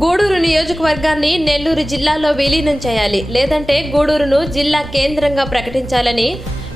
గూడూరు నియోజకవర్గాన్ని నెల్లూరు జిల్లాలో విలీనం చేయాలి. లేదంటే గూడూరును జిల్లా కేంద్రంగా ప్రకటించాలని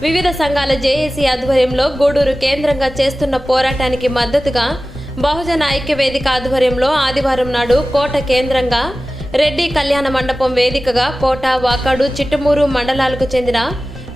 వివిధ సంఘాల జేఏసీ ఆధ్వర్యంలో గూడూరు కేంద్రంగా చేస్తున్న పోరాటానికి మద్దతుగా బహుజన ఐక్య వేదిక ఆధ్వర్యంలో ఆదివారం నాడు కోట కేంద్రంగా రెడ్డి కళ్యాణ మండపం వేదికగా కోట వాకాడు చిట్టుమూరు మండలాలకు చెందిన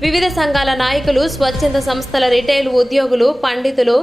వివిధ సంఘాల నాయకులు స్వచ్ఛంద సంస్థల రిటైల్ ఉద్యోగులు పండితులు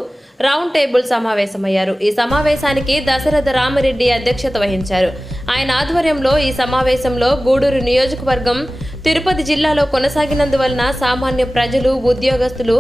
రౌండ్ టేబుల్ సమావేశమయ్యారు. ఈ సమావేశానికి దశరథ రామరెడ్డి అధ్యక్షత వహించారు. ఆయన ఆధ్వర్యంలో ఈ సమావేశంలో గూడూరు నియోజకవర్గం తిరుపతి జిల్లాలో కొనసాగినందువలన సామాన్య ప్రజలు ఉద్యోగస్తులు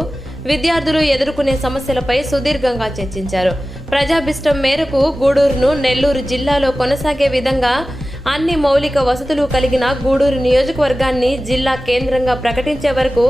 విద్యార్థులు ఎదుర్కొనే సమస్యలపై సుదీర్ఘంగా చర్చించారు. ప్రజాభిష్టం మేరకు గూడూరును నెల్లూరు జిల్లాలో కొనసాగే విధంగా అన్ని మౌలిక వసతులు కలిగిన గూడూరు నియోజకవర్గాన్ని జిల్లా కేంద్రంగా ప్రకటించే వరకు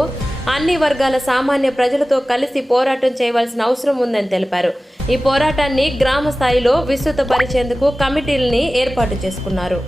అన్ని వర్గాల సామాన్య ప్రజలతో కలిసి పోరాటం చేయవలసిన అవసరం ఉందని తెలిపారు. ఈ పోరాటాన్ని గ్రామ స్థాయిలో విస్తృతపరిచేందుకు కమిటీలని ఏర్పాటు చేసుకున్నారు.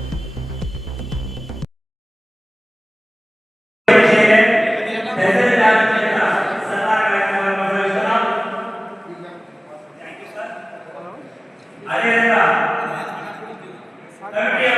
Amém.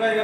మైక్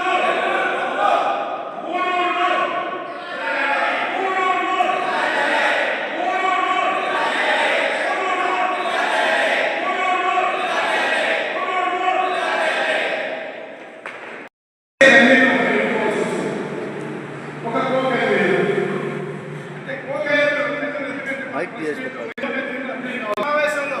తీసేసి చేసుకుంటారు సమావేశంలో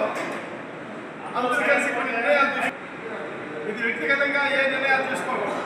ఇది వ్యక్తిగతంగా ఏ నిర్ణయాలు తీసుకోకూడదు.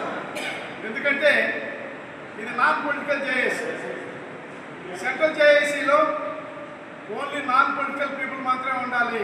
ఎందుకంటే ఇది నాన్ పొలిటికల్ జేఏసీ సెంట్రల్ జేఏసీలో ఓన్లీ నాన్ పొలిటికల్ పీపుల్ మాత్రమే ఉండాలి.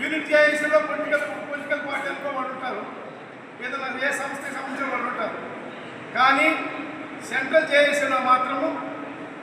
యూనిట్ జేఏసీలో పొలిటికల్ పొలిటికల్ పార్టీలతో వాళ్ళు ఉంటారు. ఏదైనా ఏ సంస్థకి సంబంధించిన వాళ్ళు ఉంటారు. కానీ సెంట్రల్ జేఏసీలో మాత్రము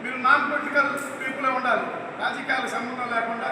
మీరు నాన్ పొలిటికల్ పీపులే ఉండాలి. రాజకీయాలకు సంబంధం లేకుండా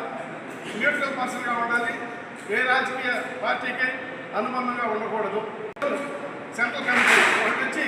న్యూట్రల్ పర్సన్గా ఉండాలి. ఏ రాజకీయ పార్టీకి అనుబంధంగా ఉండకూడదు. సెంట్రల్ కమిటీ ఒకటి వచ్చి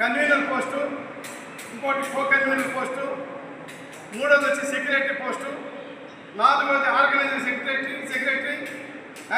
కన్వీనర్ పోస్టు ఇంకోటి కో కన్వీనర్ పోస్టు మూడోది వచ్చి సెక్రటరీ పోస్టు నాలుగోది ఆర్గనైజింగ్ సెక్రటరీ సెక్రటరీ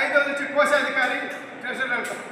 ఐదోది వచ్చి కోశాధికారి ట్రెషరీ అంటారు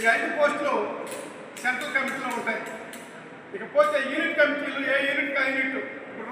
ఈ ఐదు పోస్టులు సెంట్రల్ కమిటీలో ఉంటాయి. ఇకపోతే యూనిట్ కమిటీలు ఏ యూనిట్ కా యూనిట్?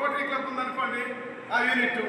రోటరీ క్లబ్ ఉందనుకోండి ఆ యూనిట్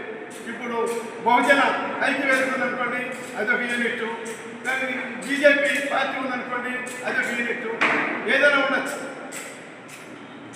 ఇప్పుడు బహుజన ఐక్యవేదిక ఉందనుకోండి అదొక యూనిట్ దాని బీజేపీ పార్టీ ఉందనుకోండి అదొక యూనిట్ ఏదైనా ఉండొచ్చు.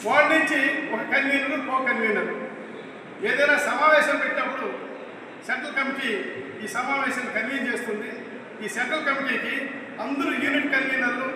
వాడి నుంచి ఒక కన్వీనర్ కో కన్వీనర్ ఏదైనా సమావేశం పెట్టినప్పుడు సెంట్రల్ కమిటీ ఈ సమావేశం కన్వీన్ చేస్తుంది. ఈ సెంట్రల్ కమిటీకి అందరూ యూనిట్ కన్వీనర్లు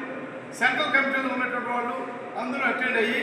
సెంట్రల్ కమిటీలో ఉన్నటువంటి వాళ్ళు అందరూ అటెండ్ అయ్యి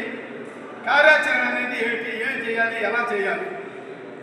కార్యాచరణ అనేది ఏమిటి ఏం చేయాలి ఎలా చేయాలి?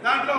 దాంట్లో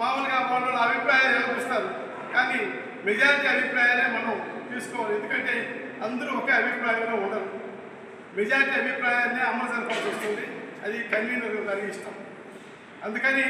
మామూలుగా వాళ్ళు అభిప్రాయాలు వినిపిస్తారు కానీ మెజారిటీ అభిప్రాయాలే మనం తీసుకోవాలి. ఎందుకంటే అందరూ ఒకే అభిప్రాయంలో ఉండరు. మెజారిటీ అభిప్రాయాన్ని అమ్మ జరపాల్సి వస్తుంది. అది కన్వీనర్ గారి ఇష్టం. అందుకని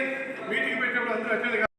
మీటింగ్ పెట్టేప్పుడు అందరూ అటెండ్ కాదు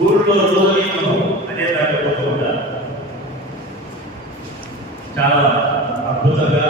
ఊర్లో రోజు అదే దాంట్లో చాలా అద్భుతంగా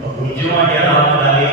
ఒక ఉద్యమాన్ని ఎలా ఉండాలి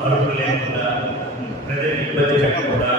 అరుపులు లేకుండా ప్రజలు ఇబ్బంది పెట్టకుండా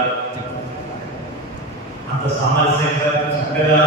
అంత సామరస్యంగా చక్కగా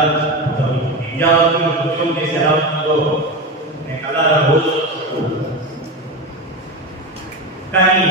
విద్యార్థులు ఉద్యోగం చేసి ఎలా ఉంటుందో నేను కల్లా రోజు కానీ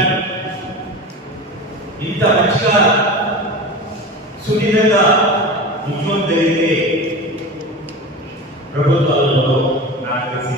ఇంత మంచిగా సున్నితంగా ఉద్యమం జరిగితే ప్రభుత్వాలలో నాకు తెలిసి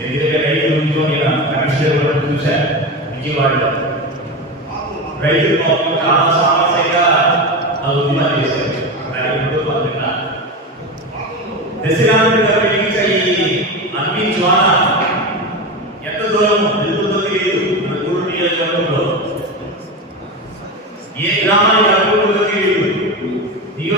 ఎందుకంటే రైతుల ఉద్యమం నేను కమిషనర్ కూడా చూశాను విజయవాడలో. రైతులు చాలా సమస్యగా ఆ ఉద్యమం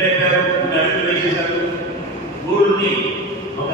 ఎక్కడెక్కడ అడుగులు వేసేశారు ఊరిని ఒక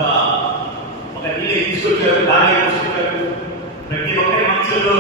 ఒక నీళ్ళు తీసుకొచ్చారు దాని తీసుకొచ్చారు. ప్రతి ఒక్కరి మనసులో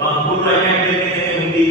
మా ఊళ్ళో అన్యాయం ఉంది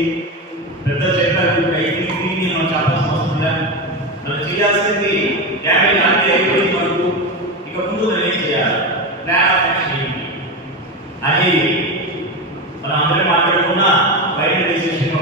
పెద్ద చెప్పారు ఐదు మనం చెప్పాల్సిన అవసరం లేదు మనం చేయాల్సింది డ్యామేజ్ అంటే అయిపోయింది మనకు ఇక ముందు మనం ఏం చేయాలి? ప్లాన్ ఆఫ్ యాక్షన్ ఏంటి? అది మనం అందరం మాట్లాడుకున్న బయట డిసిషన్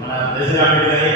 మన దశరాడు గారే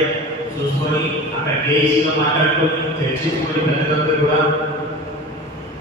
చూసుకొని అక్కడ కేసీలో మాట్లాడుకొని చర్చించుకొని పెద్దలందరూ కూడా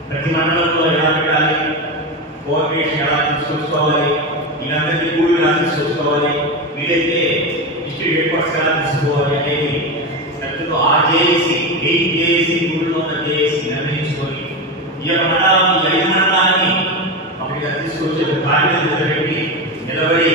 ప్రతి మండలంలో ఎలా పెట్టాలి కోఆర్డినేషన్ ఎలా తీసుకొచ్చుకోవాలి వీళ్ళందరినీ కూడి ఎలా తీసుకొచ్చుకోవాలి వీలైతే డిస్ట్రిక్ట్ హెడ్ క్వార్టర్స్ ఎలా తీసుకోవాలి అనేది పెద్దలు ఆ జేఏసీ ఎయిట్ జేఏసీ ఊళ్ళో ఉన్న జేఏసీ నిర్ణయించుకొని ఈ యొక్క మండలాన్ని ఈ ఐదు మండలాన్ని అక్కడికి తీసుకొచ్చి ఒక కార్యక్రమం నిలబెట్టి నిలబడి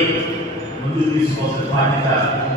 ముందు తీసుకోవాల్సిన బాధ్యత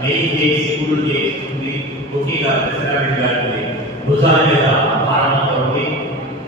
ఎయిట్ జేఏసీ ఊళ్ళు చేస్తుంది ముఖ్యంగా దశరాబెట్టి గారి భుజాల మీద భారం ఉంది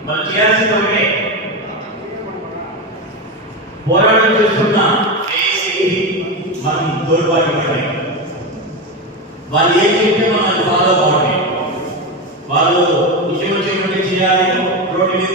మనం చేయాల్సింది ఒకటే పోరాటం చేస్తున్న మనం తోడ్పాటు వాళ్ళు ఏం చెప్తే మనం ఫాలో కావాలి వాళ్ళు ఉద్యమం చేయమంటే చేయాలి. రోడ్డు మీద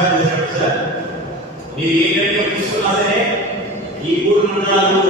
సిద్ధంగా ఉన్నాం సార్ చేశాడు సార్ మీరు ఏ గంటకు తీసుకున్నా సరే ఈ మూడు మండలాలు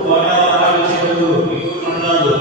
గోదావరి వచ్చేవాళ్ళు ఈ మూడు మండలాలు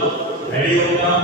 రెడీ అవుతాం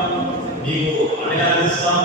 మీకు అండగా అందిస్తాం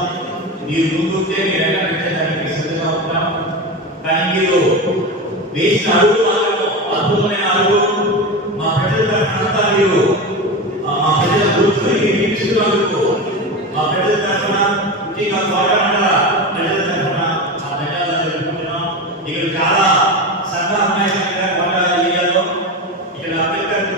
మీరు ముందుంటే మీరు ఎక్కడ పెట్టడానికి సిద్ధంగా ఉంటాం కానీ మీరు వేసిన అడుగు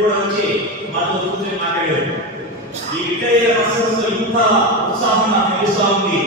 కూడా వచ్చి మనతో కూర్చొని మాట్లాడారు. ఈ విద్య ప్రశ్నలో ఇంత ఉత్సాహం నాకు తెలుస్తా ఉంది.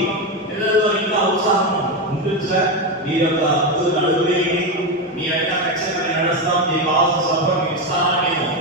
పిల్లల్లో ఇంకా ఉత్సాహం ఉంటుంది సార్. మీ యొక్క ముందుకు మీ యొక్క ఖచ్చితంగా నడుస్తాం. మీకు కావాల్సిన సపోర్ట్ మీకు ఇస్తామని మేము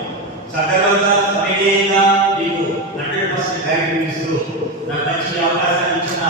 సగర్వంగా సమయంగా మీకు హండ్రెడ్ పర్సెంట్ గ్యారెంటీ ఇస్తూ నాకు మంచి అవకాశాన్ని ఇచ్చిన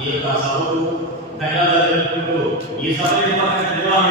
ఈ యొక్క సభకు ధన్యవాదాలు తెలుపుకుంటూ ఈ సభ నిర్వహణ నిర్వహణ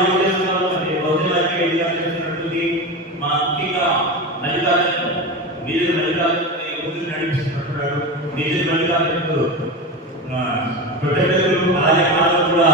అలాగే కూడా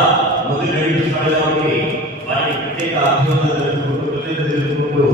ముందుకు నడిపిస్తున్నాడు కాబట్టి వారికి ప్రత్యేక తెలుపుకుంటూ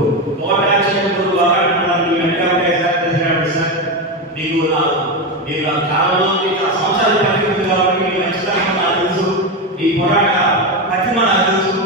మీకు నా చాలా సంవత్సరాలు పనిచేస్తుంది కాబట్టి మీ ఖచ్చితంగా నాకు తెలుసు. మీ పోరాట కఠిన నాకు తెలుసు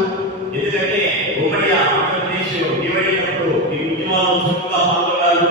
ఎందుకంటే ఒకటి ఆంధ్రప్రదేశ్ విడిపడినప్పుడు మీ ఉద్యమాలు చురుకుగా పాల్గొన్నారు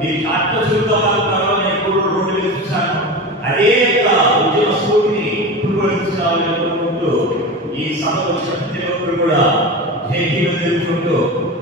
మీ ఆత్మ చురుకుగా పాల్గొన్నారు నేను కూడా రోడ్డు మీద చూశాను అదే యొక్క ఉద్యమ స్ఫూర్తిని ఇప్పుడు కూడా తీసుకురావాలని అనుకుంటూ ఈ సభ వచ్చిన ప్రతి ఒక్కరు కూడా జై హింద్ తెలుపుకుంటూ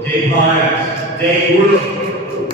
జై భారత్ జై గురు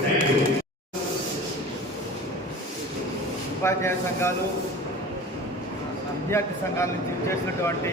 థ్యాంక్ యూ ఉపాధ్యాయ సంఘాలు విద్యార్థి సంఘాల నుంచి చేసినటువంటి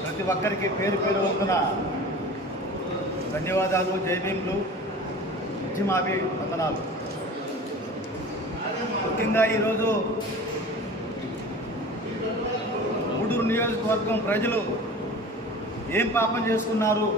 ప్రతి ఒక్కరికి పేరు పేరు వంతున ధన్యవాదాలు జైభీములు నిత్యమాభి వందనాలు. ముఖ్యంగా ఈరోజు గూడూరు నియోజకవర్గం ప్రజలు ఏం పాపం చేసుకున్నారు?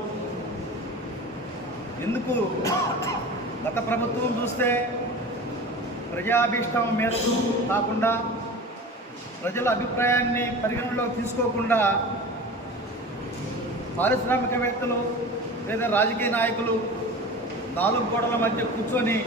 ఎందుకు గత ప్రభుత్వం చూస్తే ప్రజాభీష్టం మేరకు కాకుండా ప్రజల అభిప్రాయాన్ని పరిగణనలోకి తీసుకోకుండా పారిశ్రామికవేత్తలు లేదా రాజకీయ నాయకులు నాలుగు గోడల మధ్య కూర్చొని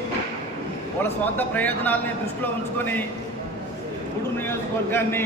వాళ్ళ స్వార్థ ప్రయోజనాలని దృష్టిలో ఉంచుకొని గుడు నియోజకవర్గాన్ని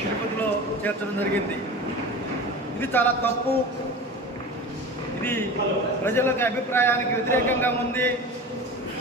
తిరుపతిలో చేర్చడం జరిగింది. ఇది చాలా తప్పు. ఇది ప్రజలకు అభిప్రాయానికి వ్యతిరేకంగా ఉంది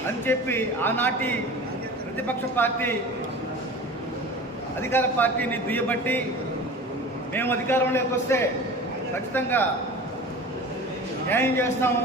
అని చెప్పి ఆనాటి ప్రతిపక్ష పార్టీ అధికార పార్టీని దుయ్యబట్టి మేము అధికారంలోకి వస్తే ఖచ్చితంగా న్యాయం చేస్తాము.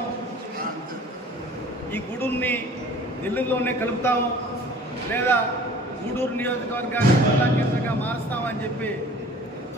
ఈ గూడూరుని నెల్లూరులోనే కలుపుతాము. లేదా గూడూరు నియోజకవర్గాన్ని జిల్లా కేంద్రంగా మారుస్తామని చెప్పి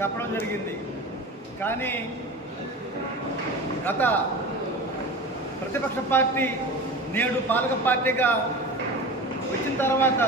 చెప్పడం జరిగింది. కానీ గత ప్రతిపక్ష పార్టీ నేడు పాలక పార్టీగా వచ్చిన తర్వాత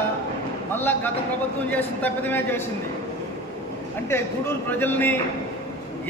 మళ్ళా గత ప్రభుత్వం చేసిన తప్పిదమే చేసింది. అంటే గూడూరు ప్రజల్ని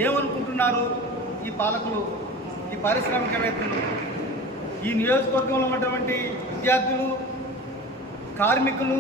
ఏమనుకుంటున్నారు? ఈ పాలకులు ఈ పారిశ్రామికవేత్తలు. ఈ నియోజకవర్గంలో ఉన్నటువంటి విద్యార్థులు కార్మికులు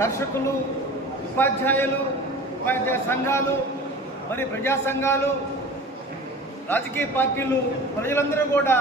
కర్షకులు ఉపాధ్యాయులు ఉపాధ్యాయ సంఘాలు మరి ప్రజా సంఘాలు రాజకీయ పార్టీలు ప్రజలందరూ కూడా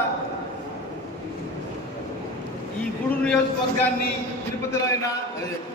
ఈ గూడూరు నియోజకవర్గాన్ని తిరుపతిలో అయినా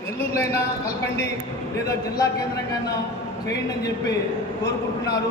నెల్లూరులో అయినా కలపండి లేదా జిల్లా కేంద్రంగా అయినా చేయండి అని చెప్పి కోరుకుంటున్నారు.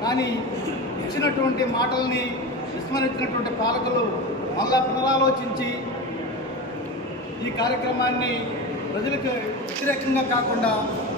కానీ ఇచ్చినటువంటి మాటల్ని విస్మరించినటువంటి పాలకులు మళ్ళా పునరాలోచించి ఈ కార్యక్రమాన్ని ప్రజలకు వ్యతిరేకంగా కాకుండా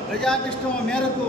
ప్రజాధిష్టం మేరకు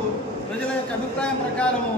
ప్రజల యొక్క అభిప్రాయం ప్రకారము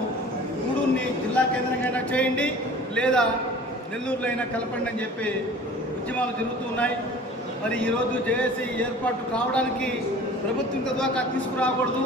గూడూరుని జిల్లా కేంద్రంగా చేయండి లేదా నెల్లూరులో అయినా కలపండి అని చెప్పి ఉద్యమాలు జరుగుతున్నాయి మరి ఈరోజు జేఏసీ ఏర్పాటు కావడానికి ప్రభుత్వం దాకా తీసుకురాకూడదు.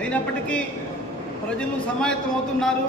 అయినప్పటికీ ప్రజలు సమాయత్తం అవుతున్నారు.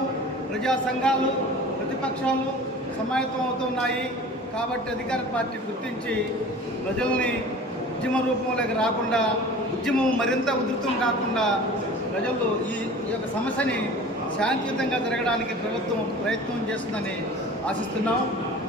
ప్రజా సంఘాలు ప్రతిపక్షాలు సమాయత్తం అవుతున్నాయి. కాబట్టి అధికార పార్టీ గుర్తించి ప్రజల్ని ఉద్యమ రూపంలోకి రాకుండా ఉద్యమం మరింత ఉధృతం కాకుండా ప్రజలు ఈ ఈ యొక్క సమస్యని శాంతియుతంగా జరగడానికి ప్రభుత్వం ప్రయత్నం చేస్తుందని ఆశిస్తున్నాం.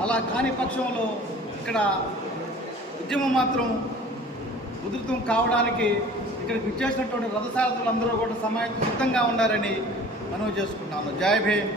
అలా కాని పక్షంలో ఇక్కడ ఉద్యమం మాత్రం ఉధృతం కావడానికి ఇక్కడికి విచ్చేసినటువంటి రథసారథులందరూ కూడా సమయం సిద్ధంగా ఉన్నారని మనవి చేసుకున్నాము జై భీమ్.